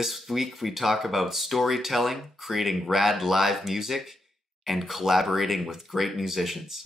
This week we talk about storytelling, creating rad live music, and collaborating with great musicians.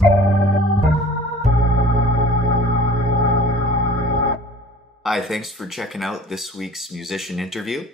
Hi, thanks for checking out this week's musician interview.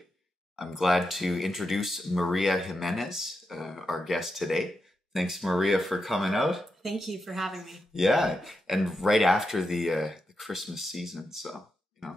I'm glad to introduce Maria Jimenez, uh, our guest today. Thanks, Maria, for coming out. Thank you for having me. Yeah, and right after the uh, the Christmas season, so you know,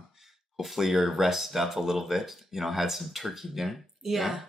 hopefully you're rested up a little bit. You know, had some turkey dinner. Yeah.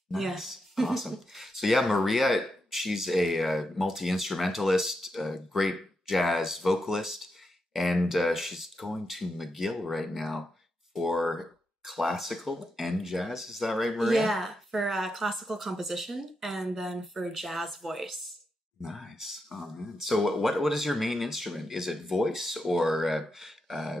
yeah? Yes. awesome. So yeah, Maria, she's a uh, multi instrumentalist, a great jazz vocalist, and uh, she's going to McGill right now for classical and jazz. Is that right, Maria? Yeah, for uh, classical composition and then for jazz voice. Nice. Oh man. So what what is your main instrument? Is it voice or uh, uh,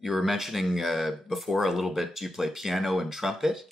you were mentioning uh, before a little bit? Do you play piano and trumpet?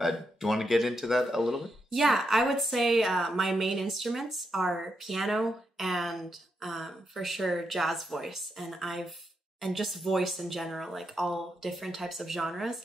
Uh, do you want to get into that a little bit? Yeah, I would say uh, my main instruments are piano and um, for sure jazz voice, and I've and just voice in general, like all different types of genres,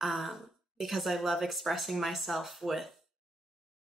um, because I love expressing myself with,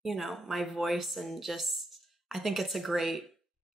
you know, my voice and just I think it's a great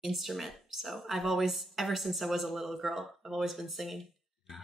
instrument. So I've always, ever since I was a little girl, I've always been singing.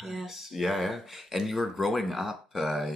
Nice. Yeah, yeah. And you were growing up uh,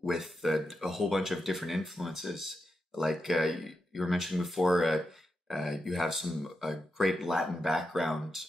with uh, a whole bunch of different influences. Like uh, you, you, were mentioning before, uh, uh, you have some uh, great Latin background,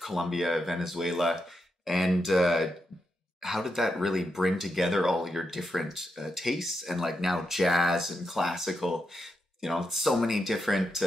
Colombia, Venezuela. And how did that really bring together all your different tastes and like now jazz and classical? you know so many different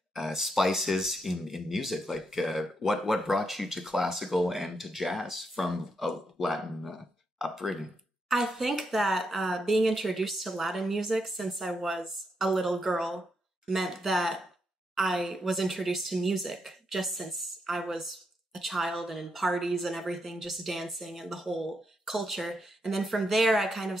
uh, spices in in music. Like uh, what what brought you to classical and to jazz from a Latin uh, upbringing? I think that uh, being introduced to Latin music since I was a little girl meant that I was introduced to music just since I was a child and in parties and everything, just dancing and the whole culture. And then from there, I kind of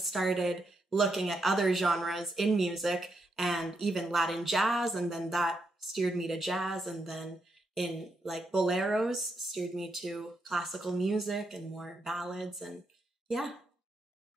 started looking at other genres in music and even Latin jazz. And then that steered me to jazz. And then in like boleros, steered me to classical music and more ballads. And yeah.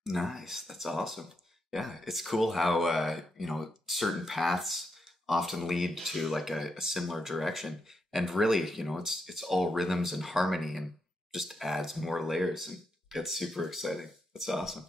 Nice. That's awesome. Yeah. It's cool how, uh, you know, certain paths often lead to like a, a similar direction. And really, you know, it's it's all rhythms and harmony and just adds more layers and gets super exciting. That's awesome.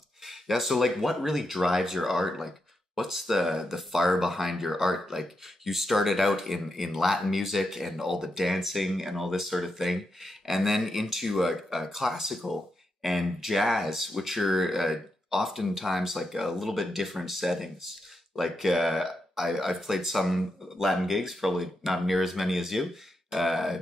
Yeah, so like what really drives your art? Like what's the the fire behind your art? Like you started out in in latin music and all the dancing and all this sort of thing and then into a, a classical and jazz which are uh, oftentimes like a little bit different settings. Like uh, I, have played some latin gigs probably not near as many as you uh,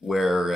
where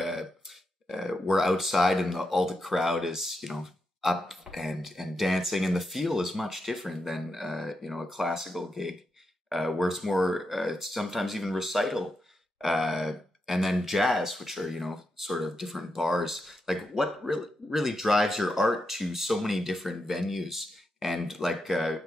uh, uh, we're outside and the, all the crowd is you know up and and dancing and the feel is much different than uh, you know a classical gig uh, where it's more uh, sometimes even recital uh, and then jazz which are you know sort of different bars. Like what really really drives your art to so many different venues? And like uh,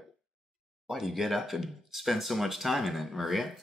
why do you get up and spend so much time in it maria?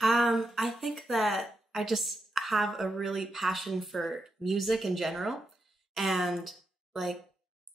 Um i think that i just have a really passion for music in general. And like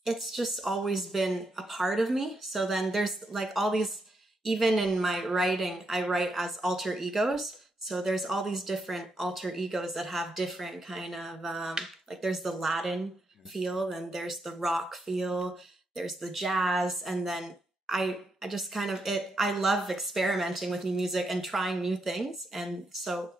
it's just always been a part of me. So then there's like all these, even in my writing, I write as alter egos. So there's all these different alter egos that have different kind of, um, like there's the Latin feel, and there's the rock feel, there's the jazz, and then I I just kind of it I love experimenting with new music and trying new things and so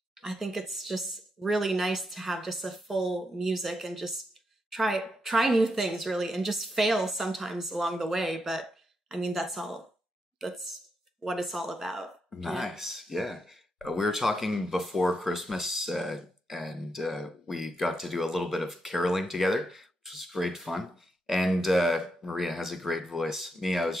I think it's just really nice to have just a full music and just try try new things really and just fail sometimes along the way but i mean that's all that's what it's all about. Nice. Yeah, yeah. Uh, we were talking before christmas uh, and uh, we got to do a little bit of caroling together which was great fun. And uh, maria has a great voice. Me i was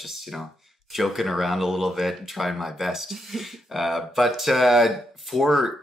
just you know joking around a little bit and trying my best. Uh, but uh, for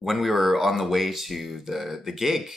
when we were on the way to the the gig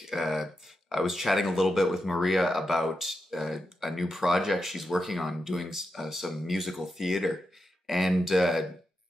I was chatting a little bit with Maria about uh, a new project she's working on, doing uh, some musical theater. And uh,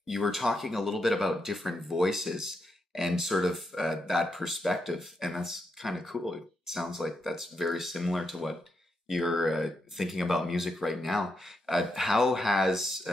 you were talking a little bit about different voices and sort of uh, that perspective. And that's kind of cool. It sounds like that's very similar to what you're uh, thinking about music right now. Uh, how has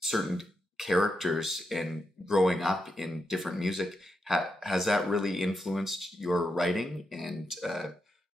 certain characters and growing up in different music ha- has that really influenced your writing? And uh,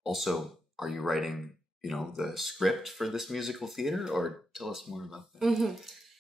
also, are you writing, you know, the script for this musical theater, or tell us more about that? Mm-hmm.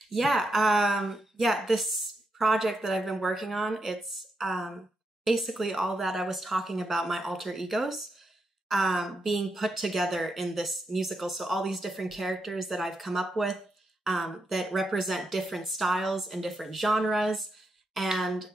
Yeah, um, yeah. This project that I've been working on, it's um, basically all that I was talking about my alter egos um, being put together in this musical. So all these different characters that I've come up with um, that represent different styles and different genres, and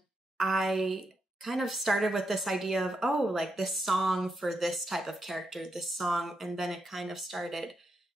I kind of started with this idea of oh, like this song for this type of character, this song, and then it kind of started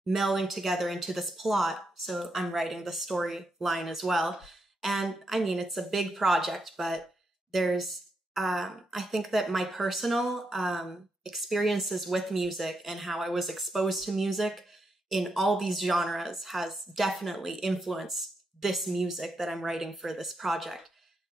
melding together into this plot. So I'm writing the storyline as well. And I mean, it's a big project, but there's um, I think that my personal um, experiences with music and how I was exposed to music in all these genres has definitely influenced this music that I'm writing for this project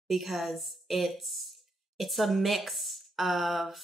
because it's it's a mix of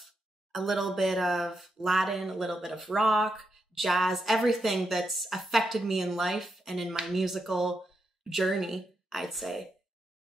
a little bit of Latin, a little bit of rock, jazz, everything that's affected me in life and in my musical journey, I'd say.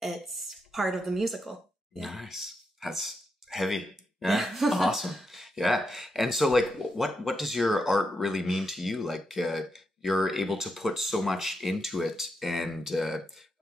It's part of the musical. Yeah. Nice that's heavy. Yeah, awesome. Yeah, and so like, what what does your art really mean to you? Like, uh, you're able to put so much into it, and uh,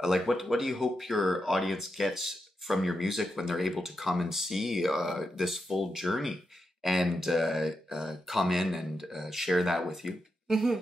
like, what what do you hope your audience gets from your music when they're able to come and see uh, this full journey and uh, uh, come in and uh, share that with you? Mm-hmm.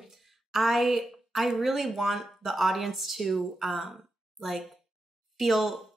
I I really want the audience to um, like feel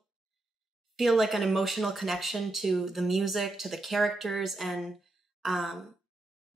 feel like an emotional connection to the music, to the characters, and um,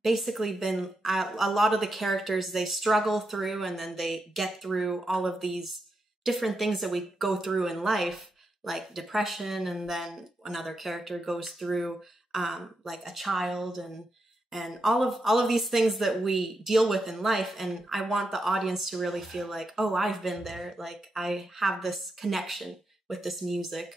basically been a, lot of the characters they struggle through and then they get through all of these different things that we go through in life, like depression, and then another character goes through um, like a child and and all of all of these things that we deal with in life. And i want the audience to really feel like oh i've been there. Like i have this connection with this music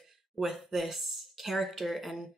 with this character. And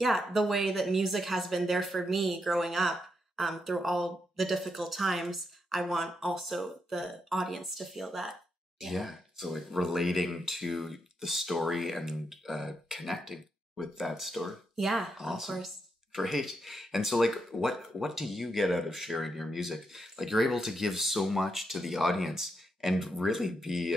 yeah the way that music has been there for me growing up um, through all the difficult times i want also the audience to feel that yeah, yeah. so like relating to the story and uh, connecting with that story yeah awesome. of course great and so like what what do you get out of sharing your music like you're able to give so much to the audience and really be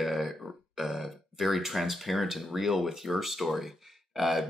uh, uh, very transparent and real with your story. Uh,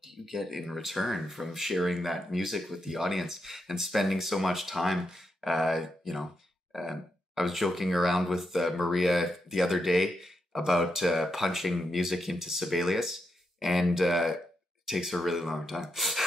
what do you get in return from sharing that music with the audience and spending so much time? Uh, you know, um, I was joking around with uh, Maria the other day about uh, punching music into Sibelius, and uh, it takes a really long time.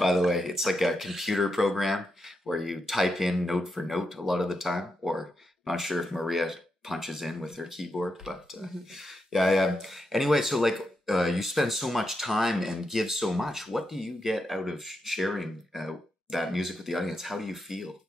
By the way, it's like a computer program where you type in note for note a lot of the time, or not sure if Maria punches in with her keyboard. But uh, mm-hmm. yeah, yeah. Anyway, so like uh, you spend so much time and give so much. What do you get out of sharing uh, that music with the audience? How do you feel?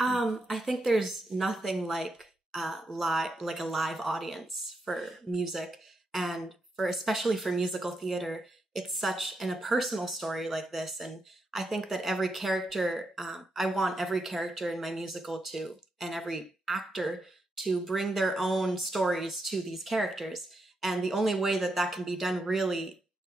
Um, I think there's nothing like uh, live, like a live audience for music, and for especially for musical theater. It's such in a personal story like this, and I think that every character, um, I want every character in my musical to, and every actor to bring their own stories to these characters. And the only way that that can be done really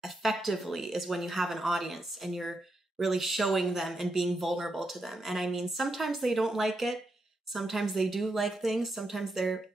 effectively is when you have an audience and you're really showing them and being vulnerable to them. And I mean, sometimes they don't like it. Sometimes they do like things. Sometimes they're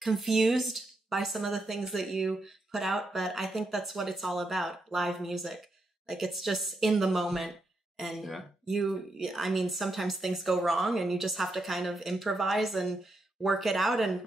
confused by some of the things that you put out. But I think that's what it's all about live music. Like it's just in the moment. And yeah. you, I mean, sometimes things go wrong and you just have to kind of improvise and work it out and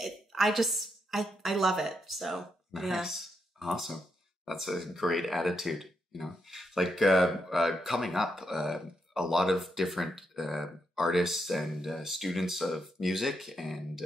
it, i just i i love it so nice yeah. awesome that's a great attitude you know like uh, uh, coming up uh, a lot of different uh, artists and uh, students of music and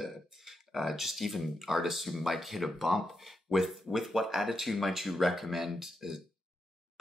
uh, just even artists who might hit a bump with with what attitude might you recommend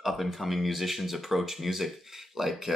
up and coming musicians approach music like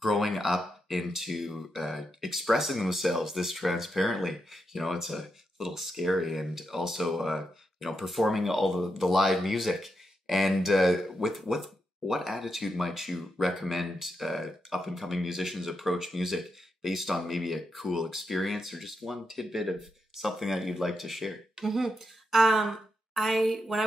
growing up into uh, expressing themselves this transparently. You know, it's little scary, and also uh, you know performing all the, the live music and uh, with with what attitude might you recommend uh, up and coming musicians approach music based on maybe a cool experience or just one tidbit of something that you'd like to share? Mm-hmm. Um, I when I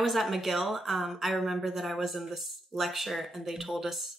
was at McGill, um, I remember that I was in this lecture and they told us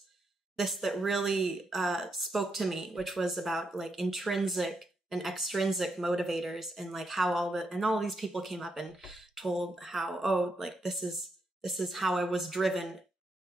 this that really uh, spoke to me, which was about like intrinsic and extrinsic motivators and like how all the and all these people came up and told how oh like this is this is how I was driven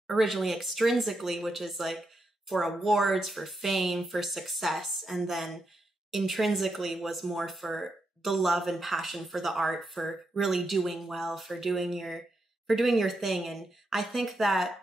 originally extrinsically, which is like for awards, for fame, for success, and then intrinsically was more for the love and passion for the art, for really doing well, for doing your for doing your thing. And I think that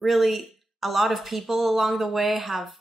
really a lot of people along the way have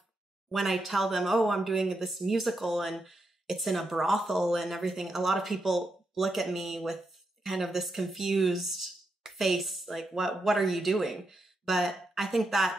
when I tell them, "Oh, I'm doing this musical and it's in a brothel and everything," a lot of people look at me with kind of this confused face like, "What what are you doing?" But I think that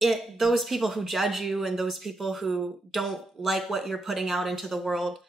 it those people who judge you and those people who don't like what you're putting out into the world,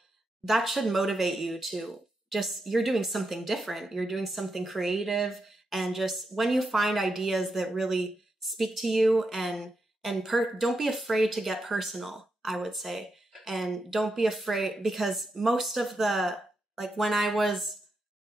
that should motivate you to just you're doing something different. You're doing something creative and just when you find ideas that really speak to you and and per, don't be afraid to get personal, I would say. And don't be afraid because most of the like when I was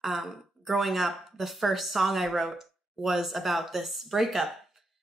um growing up, the first song I wrote was about this breakup.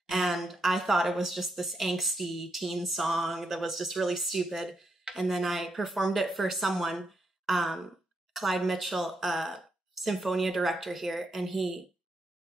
And I thought it was just this angsty teen song that was just really stupid. And then I performed it for someone, um, Clyde Mitchell, uh, Symphonia director here, and he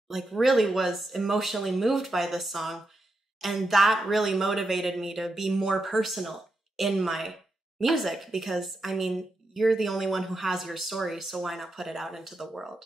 like really was emotionally moved by this song. And that really motivated me to be more personal in my music because I mean, you're the only one who has your story, so why not put it out into the world?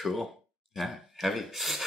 Cool. Yeah, heavy.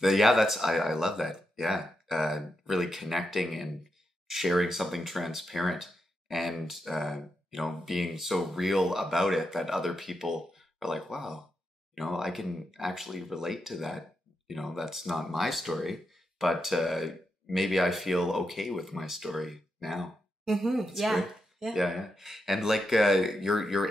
the, yeah, that's I, I love that. Yeah, uh, really connecting and sharing something transparent, and uh, you know, being so real about it that other people are like, "Wow, you know, I can actually relate to that." You know, that's not my story, but uh, maybe I feel okay with my story now. Mm-hmm. Yeah. Yeah. yeah, yeah, and like uh, you're you're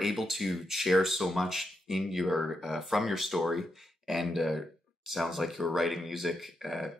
able to share so much in your uh, from your story, and uh, sounds like you're writing music uh,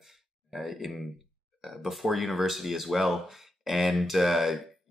uh, in uh, before university as well, and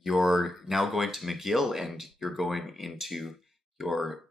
you're now going to McGill, and you're going into your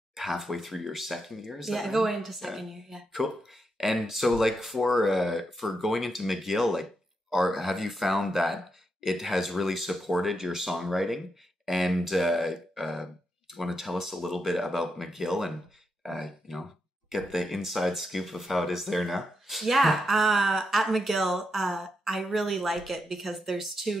halfway through your second year. Is yeah, right? going into second year. Yeah, cool. And so, like for for going into McGill, like, are have you found that it has really supported your songwriting. And uh, uh, do you want to tell us a little bit about McGill and uh, you know get the inside scoop of how it is there now? Yeah, uh, at McGill, uh, I really like it because there's two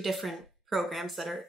different programs that are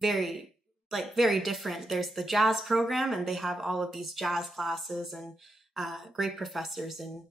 very like very different. There's the jazz program, and they have all of these jazz classes and uh, great professors in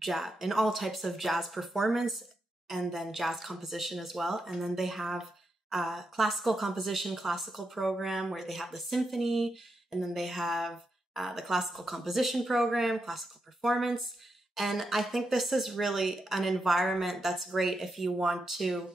jazz in all types of jazz performance and then jazz composition as well. And then they have a classical composition, classical program where they have the symphony, and then they have uh, the classical composition program, classical performance. And I think this is really an environment that's great if you want to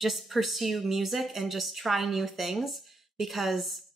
just pursue music and just try new things because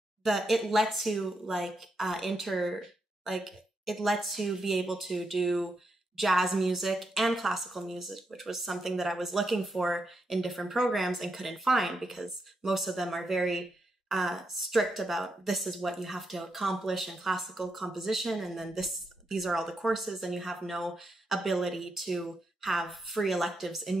the it lets you like uh, enter like it lets you be able to do jazz music and classical music, which was something that I was looking for in different programs and couldn't find because most of them are very uh, strict about this is what you have to accomplish in classical composition, and then this these are all the courses, and you have no ability to have free electives in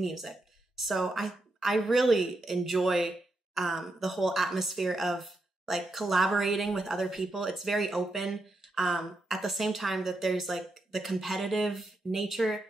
music. So I I really enjoy um, the whole atmosphere of like collaborating with other people. It's very open. Um, at the same time that there's like the competitive nature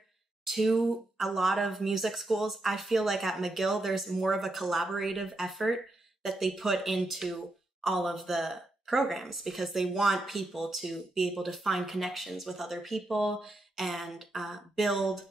to a lot of music schools. I feel like at McGill, there's more of a collaborative effort that they put into all of the programs because they want people to be able to find connections with other people and uh, build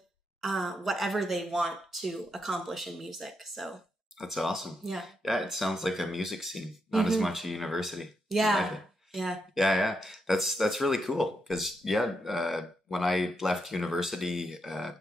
uh, whatever they want to accomplish in music. So that's awesome. Yeah. Yeah, it sounds like a music scene, not mm-hmm. as much a university. Yeah. Yeah. Yeah, yeah. That's that's really cool because yeah, uh, when I left university, uh,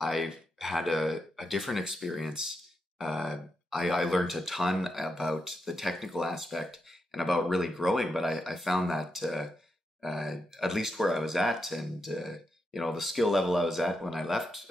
I had a, a different experience. Uh, I, I learned a ton about the technical aspect and about really growing, but I, I found that uh, uh, at least where I was at and uh, you know, the skill level I was at when I left,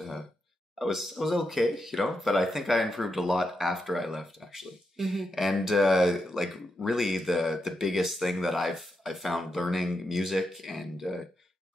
I was I was okay, you know, but I think I improved a lot after I left, actually. hmm And uh, like really, the the biggest thing that I've I found learning music and uh,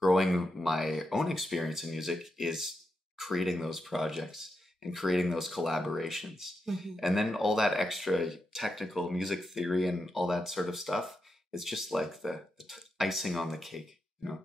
growing my own experience in music is creating those projects and creating those collaborations. Hmm and then all that extra technical music theory and all that sort of stuff is just like the, the t- icing on the cake you know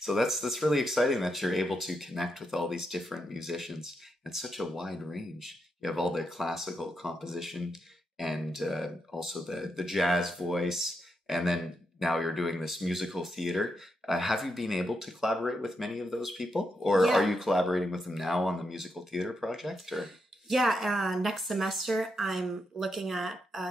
so that's that's really exciting that you're able to connect with all these different musicians and such a wide range you have all the classical composition and uh, also the the jazz voice and then now you're doing this musical theater uh, have you been able to collaborate with many of those people or Yeah. are you collaborating with them now on the musical theater project or Yeah, uh, next semester I'm looking at uh,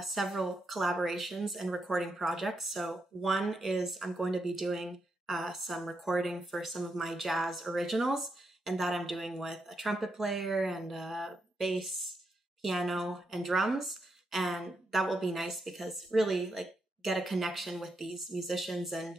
several collaborations and recording projects. So, one is I'm going to be doing uh, some recording for some of my jazz originals, and that I'm doing with a trumpet player and a bass, piano, and drums. And that will be nice because really, like, get a connection with these musicians and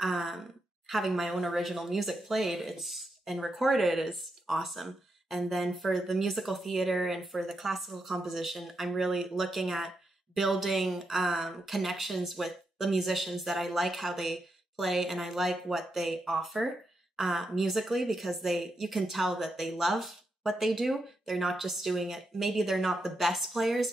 um, having my own original music played it's and recorded is awesome and then for the musical theater and for the classical composition, I'm really looking at building um, connections with the musicians that I like how they play and I like what they offer uh, musically because they you can tell that they love what they do. They're not just doing it. Maybe they're not the best players,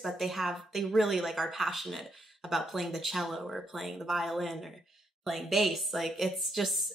but they have they really like are passionate about playing the cello or playing the violin or playing bass. Like it's just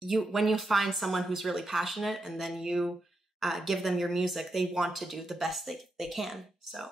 you when you find someone who's really passionate and then you uh, give them your music, they want to do the best they, they can. So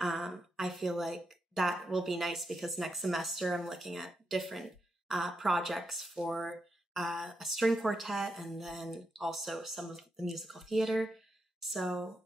um, I feel like that will be nice because next semester I'm looking at different uh, projects for uh, a string quartet and then also some of the musical theater. So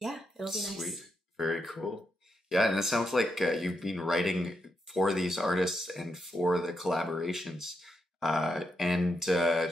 yeah, it'll be nice. Sweet. Very cool. Yeah, and it sounds like uh, you've been writing for these artists and for the collaborations, uh, and uh,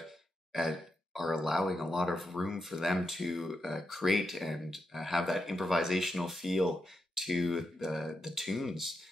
are allowing a lot of room for them to uh, create and have that improvisational feel to the the tunes.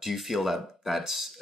Do you feel that that's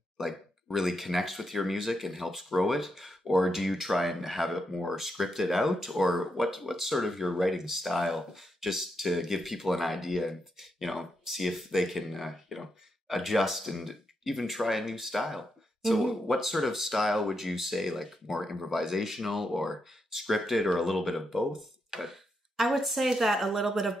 like really connects with your music and helps grow it, or do you try and have it more scripted out, or what what's sort of your writing style? Just to give people an idea and you know see if they can uh, you know adjust and even try a new style. So, Mhm. what sort of style would you say, like more improvisational or scripted, or a little bit of both? But I would say that a little bit of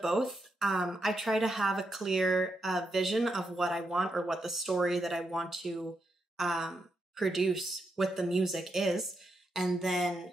both. Um, I try to have a clear uh, vision of what I want or what the story that I want to um, produce what the music is, and then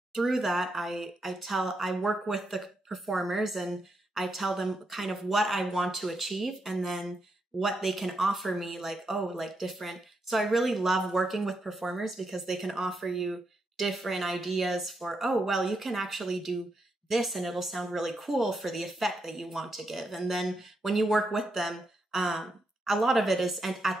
through that, I I tell I work with the performers and I tell them kind of what I want to achieve, and then what they can offer me, like oh, like different. So I really love working with performers because they can offer you different ideas for oh well you can actually do this and it'll sound really cool for the effect that you want to give and then when you work with them um, a lot of it is and at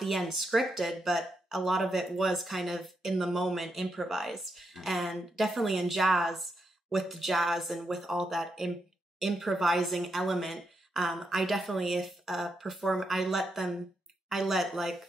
the end scripted but a lot of it was kind of in the moment improvised. And definitely in jazz with the jazz and with all that Im- improvising element um, i definitely if uh, perform i let them i let like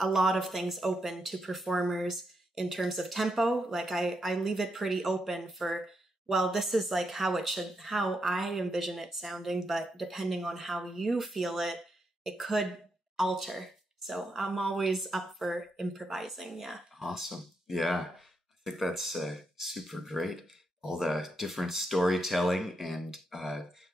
a lot of things open to performers in terms of tempo. Like i i leave it pretty open for well this is like how it should how i envision it sounding but depending on how you feel it it could alter so i'm always up for improvising yeah awesome, yeah, I think that's uh, super great. All the different storytelling, and uh,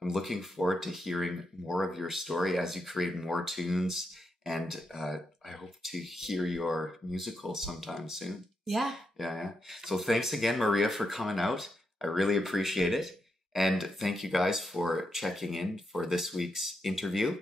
I'm looking forward to hearing more of your story as you create more tunes. And uh, I hope to hear your musical sometime soon. yeah Yeah, yeah. So thanks again, Maria, for coming out. I really appreciate it. And thank you guys for checking in for this week's interview.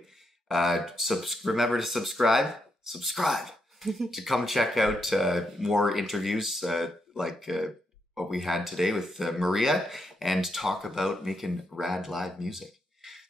Uh, subs- remember to subscribe, subscribe to come check out uh, more interviews uh, like uh, what we had today with uh, Maria and talk about making rad live music.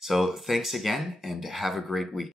So thanks again and have a great week.